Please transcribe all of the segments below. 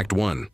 Fact 1.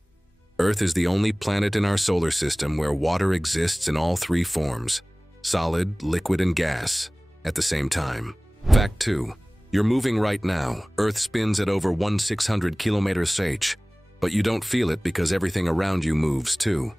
Earth is the only planet in our solar system where water exists in all three forms solid, liquid, and gas at the same time. Fact 2. You're moving right now. Earth spins at over 1,600 kilometers h, but you don't feel it because everything around you moves too.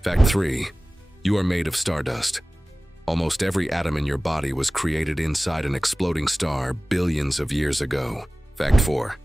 Fact 3. You are made of stardust. Almost every atom in your body was created inside an exploding star billions of years ago. Fact 4.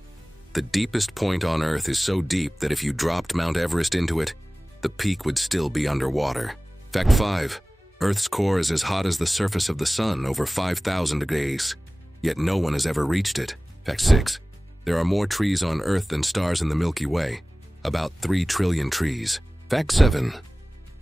The deepest point on Earth is so deep that if you dropped Mount Everest into it, the peak would still be underwater. Fact 5. Earth's core is as hot as the surface of the sun, over 5,000 degrees, yet no one has ever reached it. Fact 6. There are more trees on Earth than stars in the Milky Way, about 3 trillion trees. Fact 7.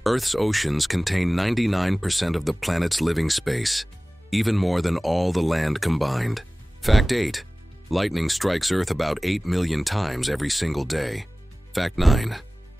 Earth's oceans contain 99% of the planet's living space, even more than all the land combined. Fact 8. Lightning strikes Earth about 8 million times every single day. Fact 9.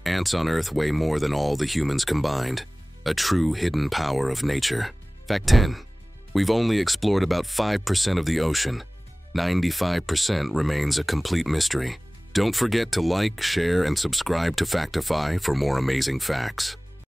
Ants on Earth weigh more than all the humans combined, a true hidden power of nature. Fact 10. We've only explored about 5% of the ocean. 95% remains a complete mystery. Don't forget to like, share, and subscribe to Factify for more amazing facts.